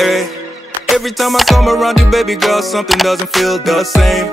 Every time I come around you, baby girl, something doesn't feel the same.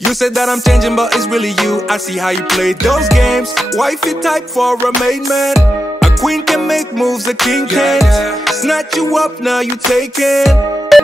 You said that I'm changing, but it's really you. I see how you play those games. Wifey type for a main man. A queen can make moves, a king can't. Snatch you up, now you take taking.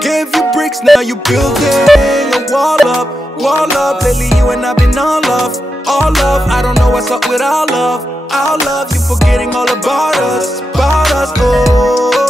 Gave you bricks, now you building a wall up, wall up. Lately you and I've been all love, all love. I don't know what's up with our love, our love. You forgetting all about us, about us. Oh,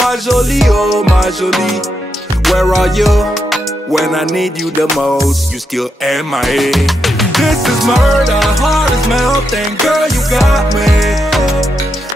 my jolie, oh my jolie, where are you? When I need you the most, you still MIA. This is murder, heart is melting, girl, you got me.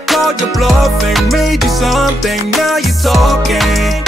Called your bluffing, made you something, now you talking.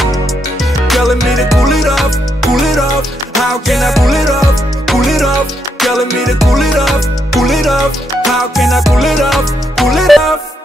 Telling me to cool it off, cool it off. How can I cool it off, cool it off? Telling me to cool it off, cool it off. How can I cool it off, cool it off?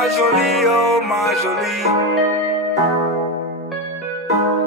My jolie, oh my jolie.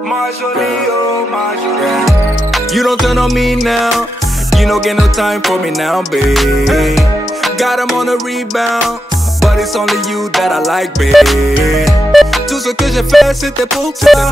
My jolie, oh my jolie. You don't turn on me now. You don't get no time for me now, babe. Got him on a rebound. But it's only you that I like, babe. Tout ce que j'ai fait, c'était pour toi.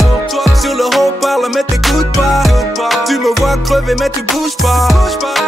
Sur le haut parlement, t'écoutes pas. Tu me vois crever, mais tu bouges pas.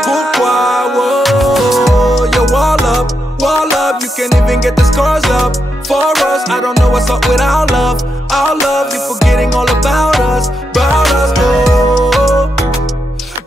Pourquoi? Whoa, you wall up, wall up. You can't even get the scars up. For us, I don't know what's up with our love. Our love, you're forgetting all about us, about us. Oh,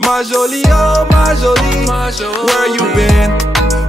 my jolie, oh my jolie, where you been?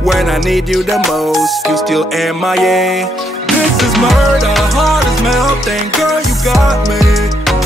When I need you the most, you still MIA. This is murder, heart is melting, girl, you got me.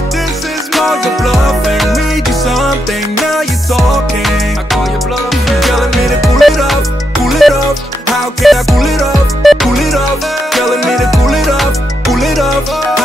This is more than bluffing, made you something, now you talking. I call you bluffing. Telling me to cool it off, cool it off. How can I cool it off, cool it off? Telling me to cool it off, cool it off.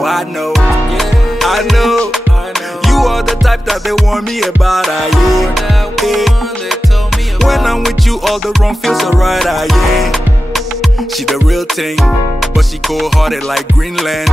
Party, yo. I know, I know. You are the type that they warn me about, ah, yeah. yeah. When I'm with you, all the wrong feels alright, ah, yeah. She the real thing, but she cold hearted like Greenland.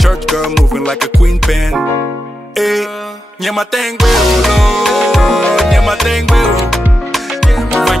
Church girl moving like a queen pen. Hey, nyama tengwe olo, nyama tengwe o.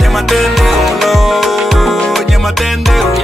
Nyama tende olo, nyama tende o.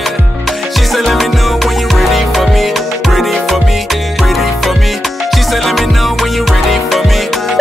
She said, let me know when you ready for me, Said, let me know when you ready for me,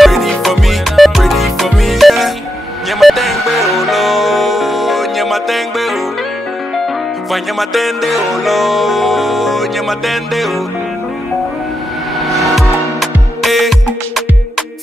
ready for me, ready for me. Yeah. Nyama tengwe olo, nyama tengwe o. Nyama tende olo, nyama tende o. Hey,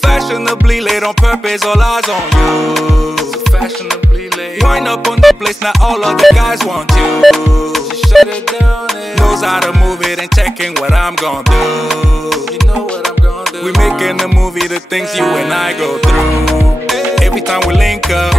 fashionably late on purpose, all eyes on you. Fashionably late. Wind up on the place, now all of the guys want you. She shut it down knows how to move it and checking what I'm gonna do. You know what I'm gonna do. We making a movie, the things you and I go through. Every time we link up,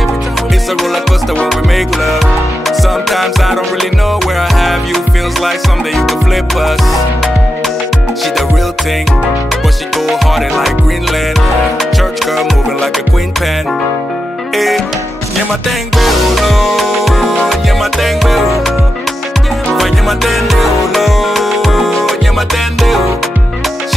it's a roller coaster when we make love. Sometimes I don't really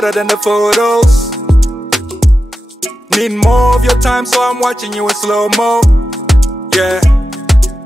better than the photos. Need more of your time, so I'm watching you in slow mo. Yeah.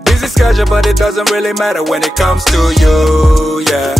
Busy schedule, but it doesn't really matter when it comes to you. Yeah.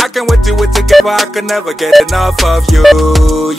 I can't wait till we're together. I can never get enough of you.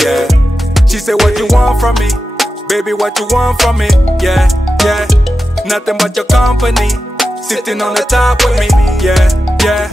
Yeah. She said, What you want from me? Baby, what you want from me? Yeah, yeah. Nothing but your company. Sitting on the top with me. Yeah, yeah.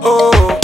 Oh,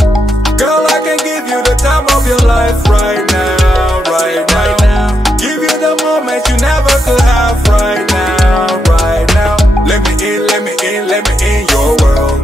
girl, I can give you the time of your life right now, right now. Give you the moment you never could have right now, right now. Let me in, let me in, let me in your world.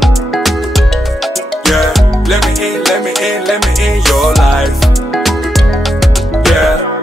Yeah, let me in, let me in, let me in your life. Yeah.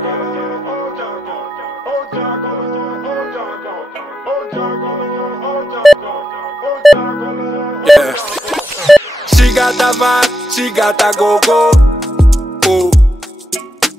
She got that vibe, she got that go go. Oh.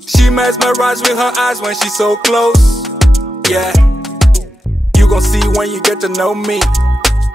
She mesmerized with her eyes when she's so close. Yeah. You gon' see when you get to know me.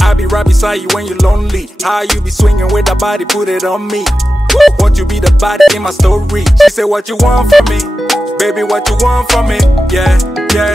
I'll be right beside you when you're lonely. How you be swinging with that body, put it on me. Won't you be the body in my story? She said, What you want from me? Baby, what you want from me? Yeah, yeah.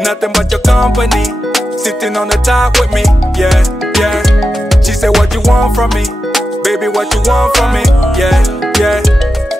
Nothing but your company. Sitting on the top with me. Yeah, yeah. She said, What you want from me? Baby, what you want from me? Yeah, yeah.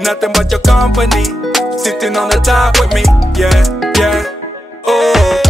Nothing but your company. Sitting on the top with me. Yeah, yeah. Oh,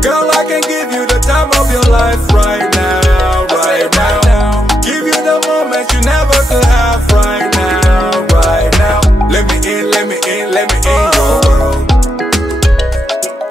girl, I can give you the time of your life right now, right now. Give you the moment you never could have right now, right now. Let me in, let me in, let me in your world.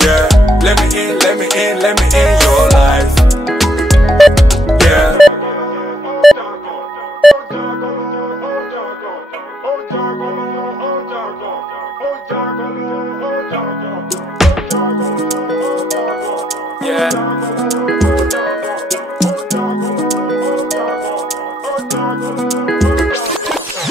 Yeah, let me in, let me in, let me in your life. Yeah.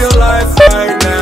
Your life right now,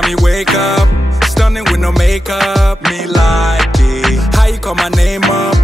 time you wake up, stunning with no makeup. Me like it. How you call my name up?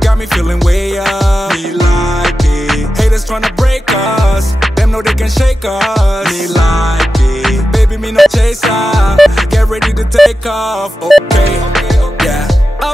Got me feeling way up. Me like it. Haters tryna break us. Them know they can shake us. Me like it. Baby, me no chaser. Get ready to take off. Okay, yeah. Up, up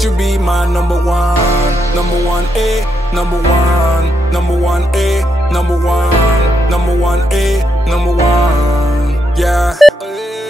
You be my number one, number one, A, number one, number one, A, number one, number one, A, number one. Yeah,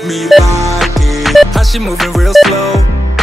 me like it. How she moving real slow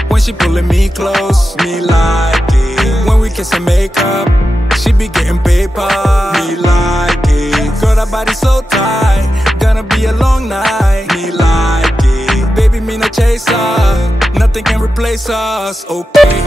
when she pulling me close. Me like it when we kiss and make up. she be getting paper. Me like it. Girl, that body so tight. Gonna be a long night. Nothing can replace us. Okay.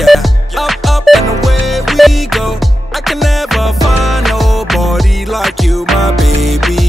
Yeah. Up, up and away we go. I can never find nobody like you, my baby.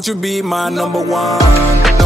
Won't you be my number one?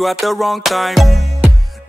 You at the wrong time.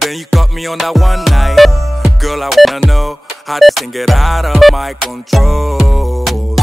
Then you caught me on that one night. Girl, I wanna know how this thing get out of my control.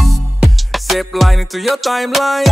Zip line into your timeline.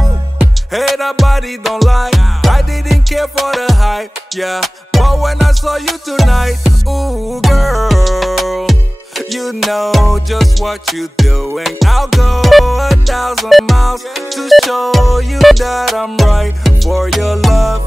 Hey, that body don't lie. I didn't care for the hype, yeah. But when I saw you tonight, ooh, girl, you know just what you're doing. I'll go a thousand miles to show you that I'm right for your love.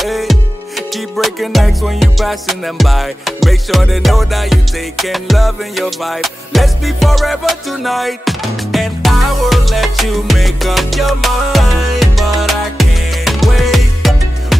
Hey, keep breaking necks when you passing them by. Make sure they know that you taking love in your vibe. Let's be forever tonight, and I will let you make up your mind, but I can't wait.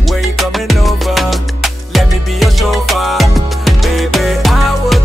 Where you coming over? Let me be your chauffeur, baby. I will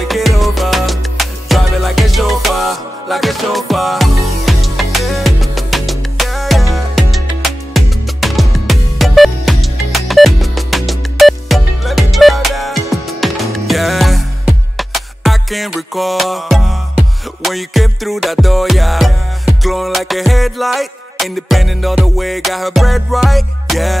door, yeah. Glowing like a headlight, independent all the way, got her bread right, yeah.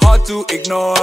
Hard to ignore,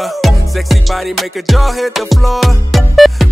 sexy body make a jaw hit the floor.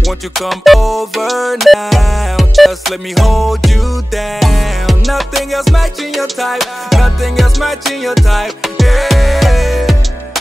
Won't you come over now? Just let me hold you down. Nothing else matching your type, nothing else matching your type, yeah.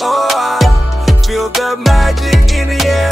Oh, I feel the magic in the air.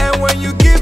And when you give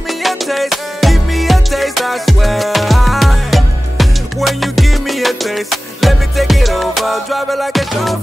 like a chauffeur.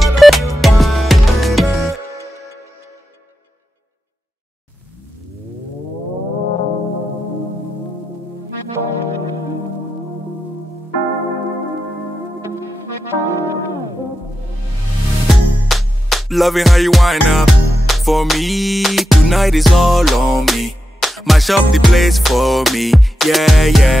Mash up the place for me. Yeah, yeah.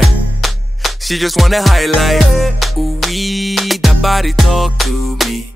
She just wanna highlight. Ooh, wee, that body talk to me.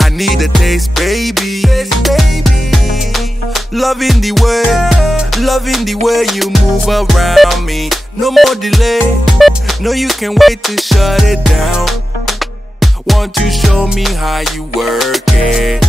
I need a taste, baby. Taste, baby. Loving the way, loving the way you move around me. No more delay. No, you can wait to shut it down. Won't you show me how you work it?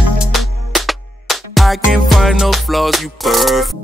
I can't find no flaws, you perfect.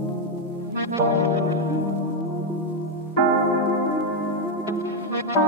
Loving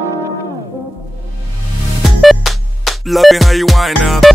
how you wind up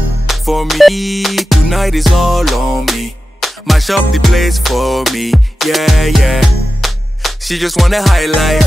for me. Tonight is all on me. Mash up the place for me. Yeah, yeah. She just wanna highlight.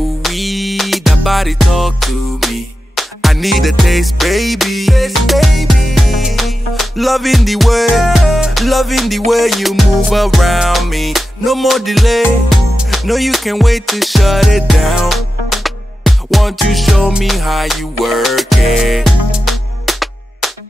Ooh, wee, that body talk to me. I need a taste, baby. Loving the way, loving the way you move around me. No more delay. No, you can wait to shut it down. Won't you show me how you work it?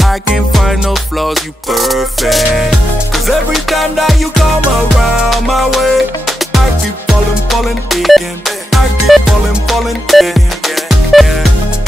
I can't find no flaws, you perfect. Cause every time that you come around my way, I keep falling, falling again. I keep falling, falling again.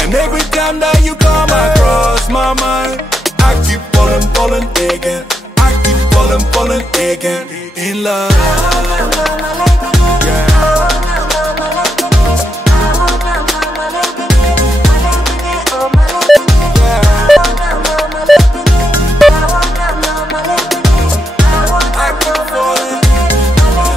And every time that you come across my mind, I keep falling, falling again. I keep falling, falling again. In love.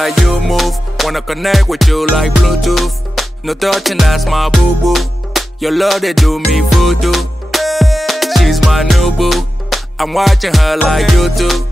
That you move, wanna connect with you like Bluetooth. No touching, that's my boo boo. Your love, they do me voodoo. She's my new boo. I'm watching her like YouTube.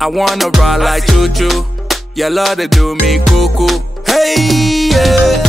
I wanna ride like choo choo. Your love, they do me cuckoo. Hey, yeah.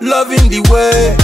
Loving the way,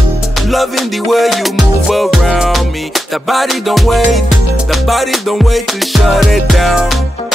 loving the way you move around me. The body don't wait, the body don't wait to shut it down.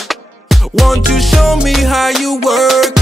Won't you show me how you work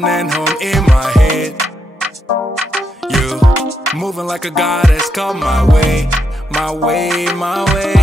permanent home in my head. You moving like a goddess, come my way, my way, my way.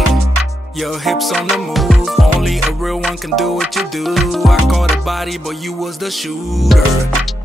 Your hips on the move, only a real one can do what you do. I caught a body, but you was the shooter.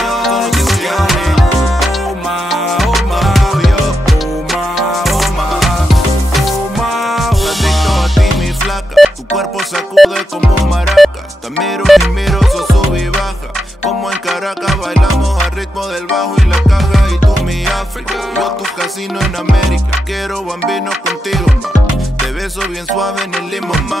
Ritmo del bajo y la caja. Y tú mi África, yo tu casino en América. Quiero bambinos contigo, ma. Te beso bien suave en el limón, ma.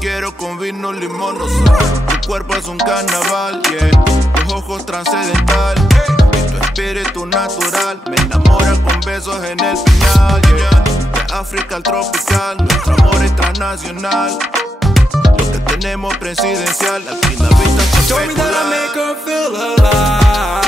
Quiero con vino limón, no sé. Tu cuerpo es un carnaval, yeah. Tus ojos trascendental. Y tu espíritu natural. Me enamora con besos en el yeah. De África al tropical, nuestro amor es transnacional. Lo que tenemos presidencial, aquí la vista Told me that I make her feel alive.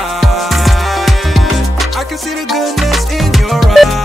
can see the goodness in your eyes.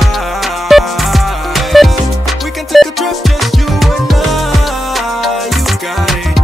We can take a trip, just you and I. You got it.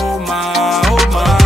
Oh my, oh my,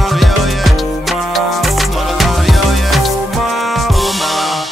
oh my, oh my, oh my, oh my,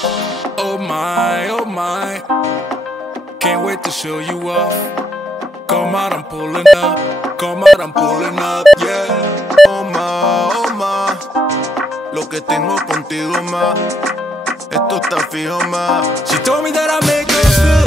oh my, oh my. Can't wait to show you off. Come out, I'm pulling up. Come out, I'm pulling up. Yeah. Oh my, oh my. Lo que tengo contigo más esto está fijo ma. She told me that I make her feel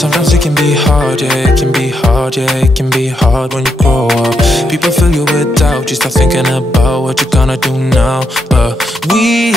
Sometimes it can be hard, yeah, it can be hard, yeah, it can be hard when you grow up. People fill you with doubt, you start thinking about what you're gonna do now. But we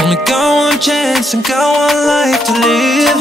only got one chance and got one life to live.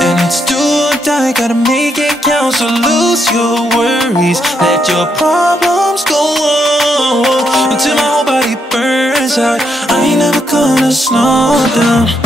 And it's do or die, gotta make it count. So lose your worries, let your problems go on until my whole body burns out. I ain't never gonna slow down.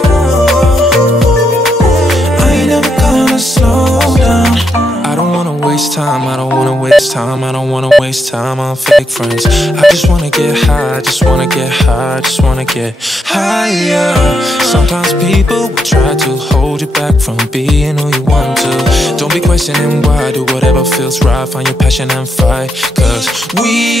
Time, I don't wanna waste time on fake friends. I just wanna get high, just wanna get high, just wanna get higher. Sometimes people will try to hold you back from being who you want to. Don't be questioning why, do whatever feels right, find your passion and fight. Cause we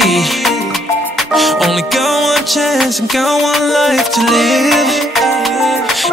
only got one chance and got one life to live.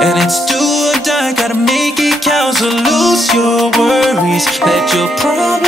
And it's do or die, gotta make it count. So lose your worries, let your problems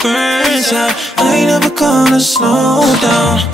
burns out. I ain't never gonna slow down.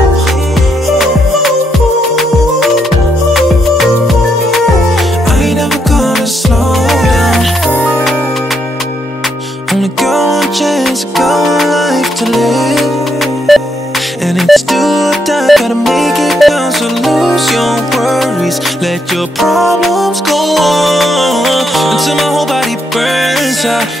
Your problems go on until my whole body burns out.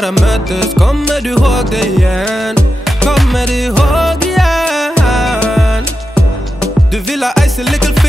Bara möttes Kommer du ihåg det igen? Kommer du ihåg igen? Du vill ha icy little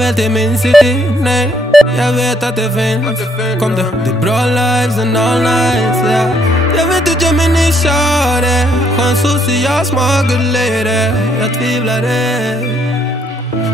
väl till min city, nej Jag vet att det finns Kom det, det är bra lives and all nights, yeah. Jag vet att jag min nisch har det Skön social, smart good lady Jag tvivlar det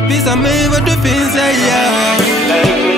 Visa mig vart du finns, yeah, yeah.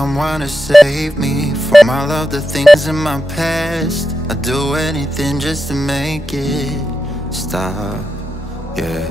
Someone to save me from all of the things in my past. I'd do anything just to make it stop. Yeah,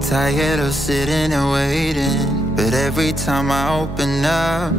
tired of sitting and waiting, but every time I open up,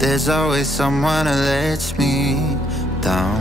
there's always someone who lets me down.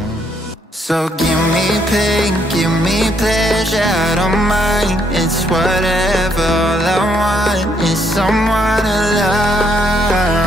So give me pain, give me pleasure, I don't mind. It's whatever. All I want is someone. Ease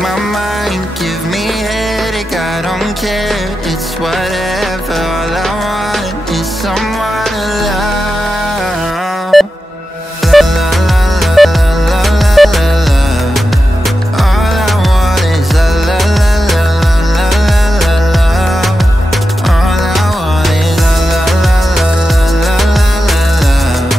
my mind, give me headache, I don't care. It's whatever. All I want is someone to love.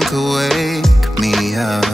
Someone could wake me up.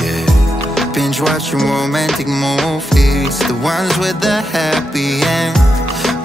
Yeah, binge watching romantic movies, the ones with the happy end.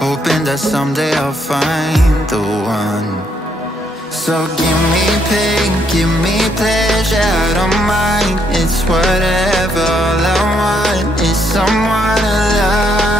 Hoping that someday I'll find the one. So give me pain, give me pleasure, I don't mind. It's whatever. All I want is someone to love.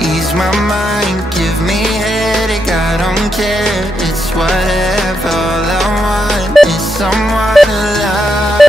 Ease my mind, give me headache, I don't care. Whatever. I want is someone to love.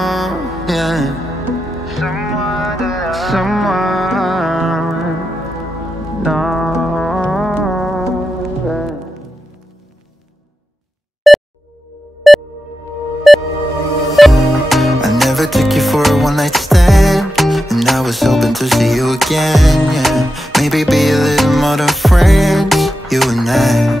night,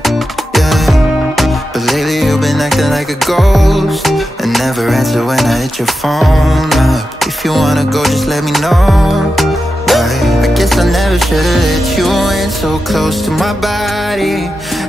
yeah. But lately you've been acting like a ghost. And never answer when I hit your phone. Up If you wanna go, just let me know. Why? I guess I never should've let you in so close to my body.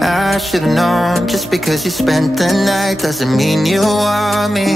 I should've known Just because you spent the night doesn't mean you want me.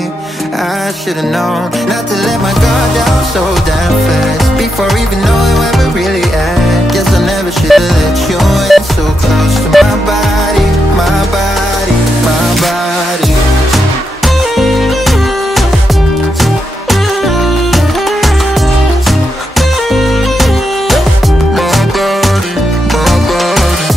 I should've known Not to let my guard down so damn fast Before even knowing where we really at. Guess I never should've let you in so close to my body, my body.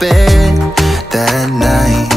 bed that night.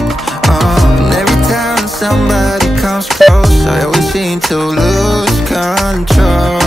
Oh, And every time somebody comes close I always seem to lose control.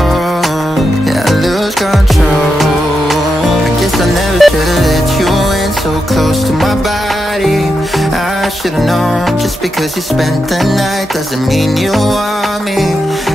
Yeah, I lose control. I guess I never should've let you in so close to my body. I should've known just because you spent the night Doesn't mean you want me.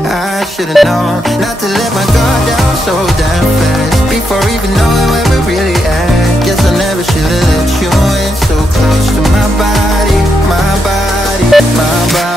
I should've known to let my guard down so damn fast. Before even knowing where we really at. Guess I never should've let you in So close to my body, my body, my body.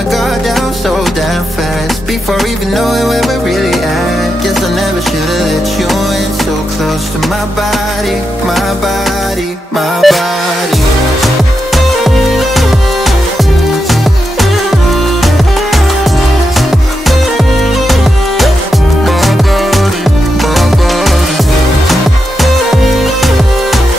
I got down so damn fast. Before even knowing where we're really at. Guess I never should've let you in So close to my body, my body, my body.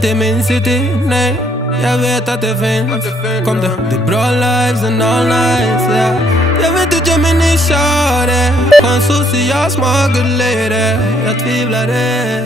wilt min city, nee Jij weet dat ik de, de bro lives and all lives, yeah. Jij weet dat je me niet schade Gewoon sociaal smakeleden, jag tvivlade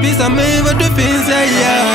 Visa mig vad du yeah.